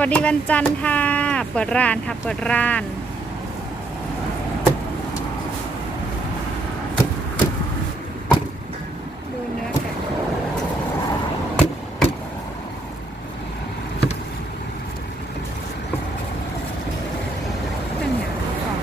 วัสดีวันจันทร์ค่ะ เปิดร้านค่ะ เปิดร้าน ดูเนื้อไก่ตั้งหนาก่อน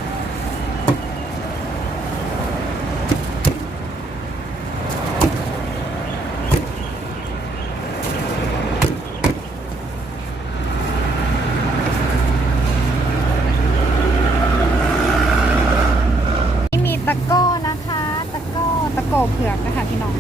นี่มีตะโก้นะคะ ตะโก้ตะโก้ เผือกนะคะพี่น้อง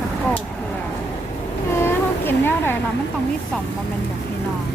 ตะโกเผือกเออเขากินแนวใดเรามันต้องมีสมมาเป็นแบบพี่น้อง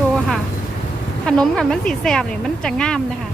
ดูค่ะ ขนมค่ะมันสีแสบเนี่ยมันจะงามนะคะ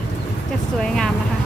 จะสวยงามนะคะ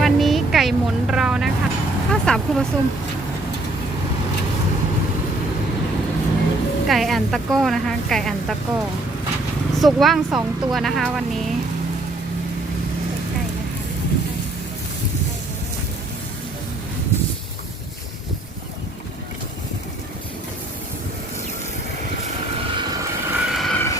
วันนี้ไก่หมุนเรานะคะข้าวสามคูบซุม ไก่แอนตะโก้นะคะ ไก่แอนตะโก้ สุกว่างสองตัวนะคะ วันนี้ใกล้ๆนะคะ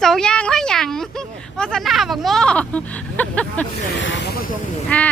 เจ้า ย่างว่าหยังโฆษณาบักโม่อ่า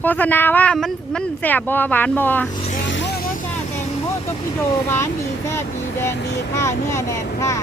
โฆษณาว่ามันมันแสบบอหวานบอแตงโมนะจ้าแตงโมตปิโดหวานดีแซ่บดีแดงดีค่ะเนื้อแน่นค่ะ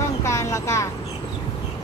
ต้องการละค่ะ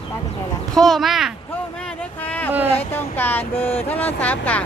ได้เป็นไงล่ะโทรมาโทรมาด้วยค่ะเบอร์ผู้ใดต้องการเบอร์โทรศัพท์ค่ะ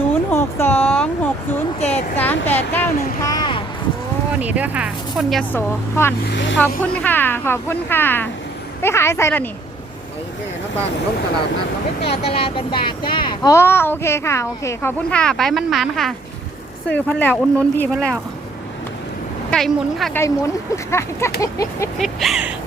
0 6 2 6 0 7 3 8 9 1 ค่ะ โอ้ นี่เด้อค่ะ คนยโสพอนขอบคุณค่ะ ขอบคุณค่ะ ไปขายใส่ละนี่ไปแค่น้ำบ้านลงตลาดนัดไปแต่ตลาดบันบากจ้าอ๋อโอเคค่ะ โอเค ขอบคุณค่ะ ไปมันหมันค่ะ ซื้อเพันแล้วอุ่นนุนพี่เพันแล้ว ไก่หมุนค่ะ ไก่หมุนขายไก่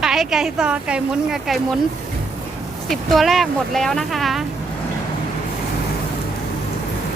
ขายไก่ซอไก่หมุนกับไก่หมุนสิบตัวแรกหมดแล้วนะคะ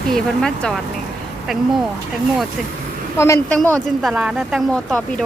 พี่เพิ่นมาจอดนี่แตงโมแตงโมจิว่าเป็นแตงโมจินตลานะแตงโมตอร์ปิโด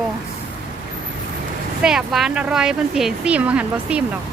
แซ่บหวานอร่อยเพิ่นเสียซิมมาหันบ่ซิมดอก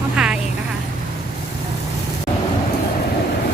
มาพาเองนะคะ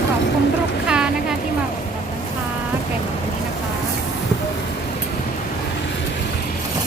ขอบคุณลูกค้านะคะที่มาอุดหนุนนะคะไก่หมูนี้นะคะ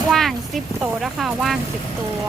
ว่างสิบตัวแล้วค่ะว่างสิบตัว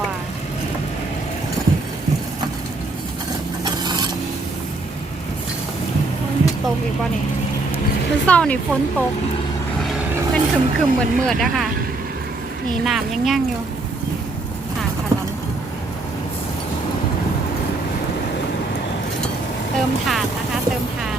ฝนตกอีกป่ะนี่คือเศร้านี่ฝนตก เป็นคึมคึมๆเหมือนเมือดนะคะ นี่น้ำยังย่างอยู่ทางถนนเติมถ่านนะคะ เติมถ่าน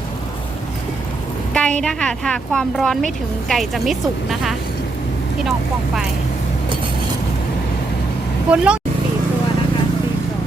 ไก่นะคะถ้าความร้อนไม่ถึงไก่จะไม่สุกนะคะ พี่น้องปองไปฝนลงสี่ตัวนะคะสี่ตัว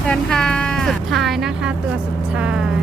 เชิญค่ะสุดท้ายนะคะ ตัวสุดท้าย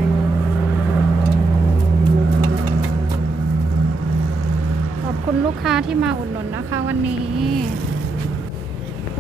ขอบคุณลูกค้าที่มาอุดหนุนนะคะ วันนี้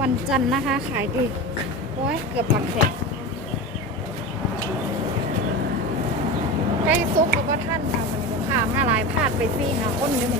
วันจันทร์นะคะ ขายดีโอ้ยเกือบปักเสร็ จใกล้ซุปแล้วก็ท่านค่ะวันนี้ลูกค้ามาหลายพาดไปซี่นะอ้นนึง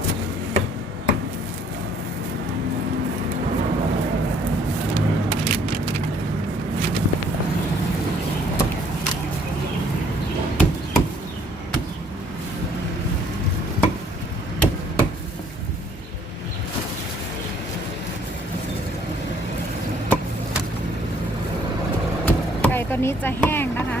ตัวนี้จะแห้งนะคะ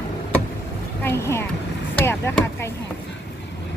ไก่แห้งแสบด้วยค่ะ ไก่แห้ง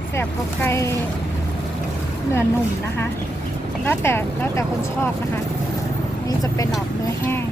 แสบกว่าไก่เนื้อหนุ่มนะคะ แล้วแต่แล้วแต่คนชอบนะคะ นี่จะเป็นออกเนื้อแห้ง